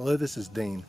Hello, this is Dean.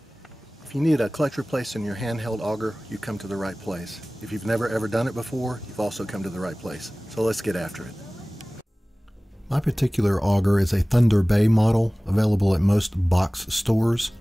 If you need a clutch replaced in your handheld auger, you come to the right place. If you've never ever done it before, you've also come to the right place. So let's get after it. My particular auger is a Thunder Bay model, available at most box stores.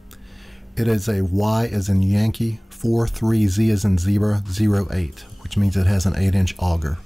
It is a Y as in Yankee, 43Z as in Zebra 08, which means it has an 8 inch auger.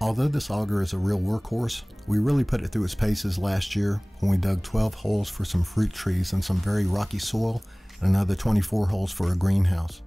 Although this auger is a real workhorse, we really put it through its paces last year when we dug 12 holes for some fruit trees in some very rocky soil and another 24 holes for a greenhouse.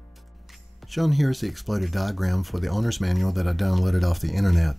Shown here is the exploded diagram for the owner's manual that I downloaded off the internet.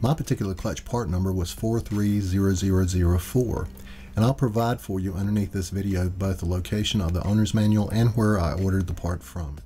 My particular clutch part number was 430004 and I'll provide for you underneath this video both the location of the owner's manual and where I ordered the part from.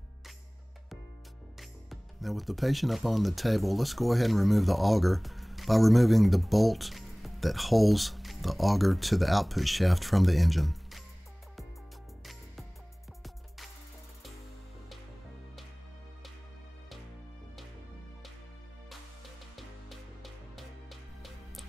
Now with the patient up on the table, let's go ahead and remove the auger by removing the bolt that holds the auger to the output shaft from the engine.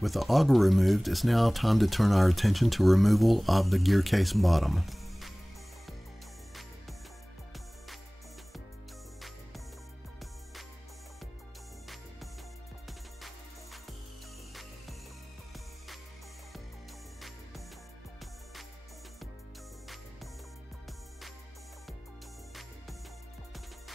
With the auger removed, it's now time to turn our attention to removal of the gear case bottom.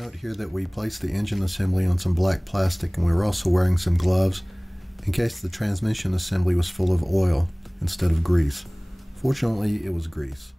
Note here that we placed the engine assembly on some black plastic and we were also wearing some gloves in case the transmission assembly was full of oil instead of grease. Fortunately, it was grease.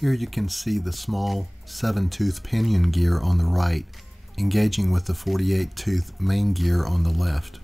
Here you can see the small 7-tooth pinion gear on the right engaging with the 48 tooth main gear on the left.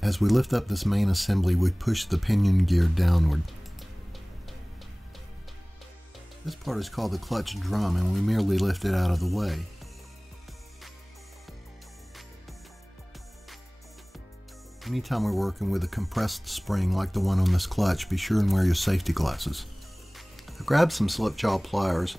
As we lift up this main assembly, we push the pinion gear downward. This part is called the clutch drum and we merely lift it out of the way. Anytime we're working with a compressed spring like the one on this clutch, be sure and wear your safety glasses. I grabbed some slip jaw pliers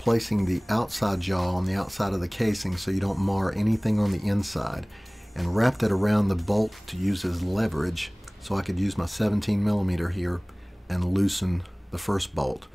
placing the outside jaw on the outside of the casing so you don't mar anything on the inside and wrapped it around the bolt to use as leverage so I could use my 17 millimeter here and loosen the first bolt.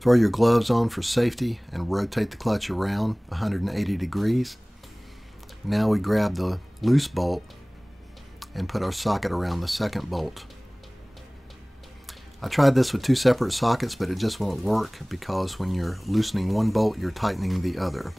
Throw your gloves on for safety and rotate the clutch around 180 degrees. Now we grab the loose bolt and put our socket around the second bolt. I tried this with two separate sockets, but it just won't work because when you're loosening one bolt, you're tightening the other.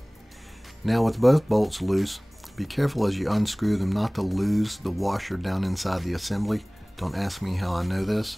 Now with both bolts loose, be careful as you unscrew them not to lose the washer down inside the assembly. Don't ask me how I know this.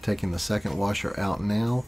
Taking the second washer out now.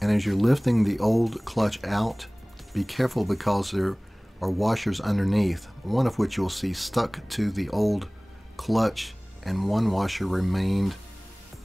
And as you're lifting the old clutch out, be careful because there are washers underneath, one of which you'll see stuck to the old clutch and one washer remained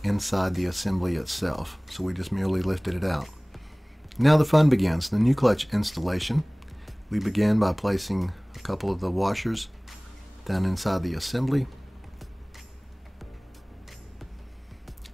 inside the assembly itself. So we just merely lifted it out. Now the fun begins, the new clutch installation. We begin by placing a couple of the washers down inside the assembly.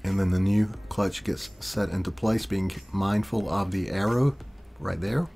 And then the new clutch gets set into place, being mindful of the arrow right there.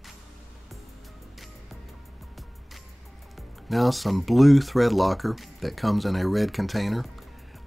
Now some blue thread locker that comes in a red container.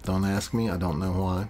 Don't ask me, I don't know why.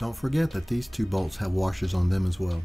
Don't forget that these two bolts have washers on them as well.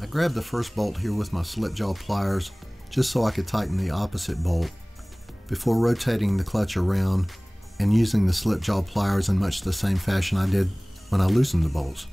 I grabbed the first bolt here with my slip jaw pliers just so I could tighten the opposite bolt before rotating the clutch around and using the slip jaw pliers in much the same fashion I did when I loosen the bolts.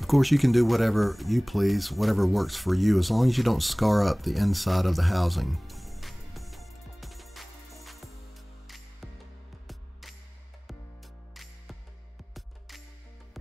Of course you can do whatever you please, whatever works for you, as long as you don't scar up the inside of the housing.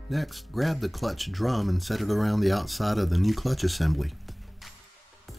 Next, grab the clutch drum and set it around the outside of the new clutch assembly.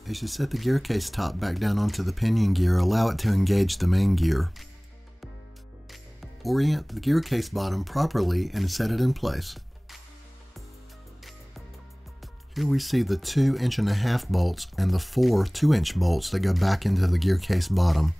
As you set the gear case top back down onto the pinion gear, allow it to engage the main gear. Orient the gear case bottom properly and set it in place. Here we see the two inch and a half bolts and the four two inch bolts that go back into the gear case bottom.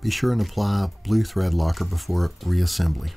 Be sure and apply blue thread locker before reassembly.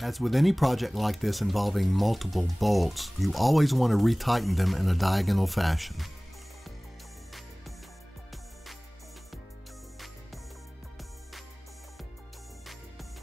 As with any project like this involving multiple bolts, you always want to retighten them in a diagonal fashion.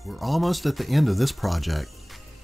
We're almost at the end of this project.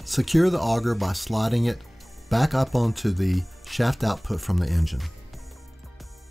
Secure the auger by sliding it back up onto the shaft output from the engine.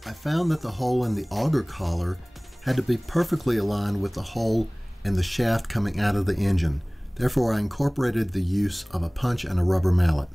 I found that the hole in the auger collar had to be perfectly aligned with the hole in the shaft coming out of the engine. Therefore, I incorporated the use of a punch and a rubber mallet.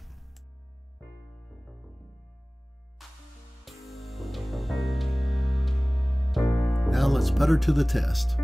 Now let's put her to the test.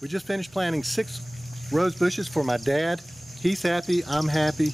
We just finished planting six rose bushes for my dad. He's happy, I'm happy,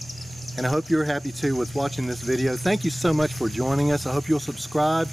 and I hope you're happy too with watching this video. Thank you so much for joining us. I hope you'll subscribe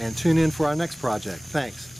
and tune in for our next project. Thanks.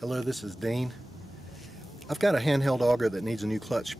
Hello, this is Dean. I've got a handheld auger that needs a new clutch.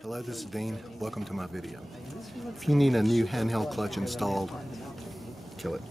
Hello, this is Dean. Welcome to my video. If you need a new handheld clutch installed, kill it.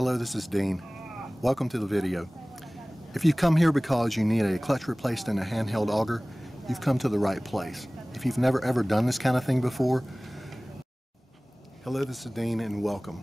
Hello, this is Dean. Welcome to the video. If you've come here because you need a clutch replaced in a handheld auger, you've come to the right place. If you've never ever done this kind of thing before, hello, this is Dean and welcome.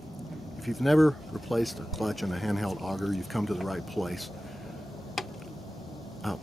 If you've never replaced a clutch in a handheld auger, you've come to the right place. Oh.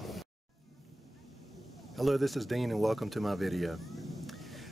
Hello, this is Dean and welcome to my video.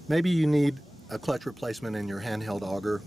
Maybe you need a clutch replacement in your handheld auger.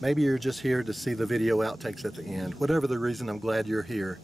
Maybe you're just here to see the video outtakes at the end. Whatever the reason, I'm glad you're here.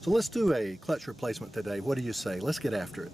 So let's do a clutch replacement today. What do you say? Let's get after it.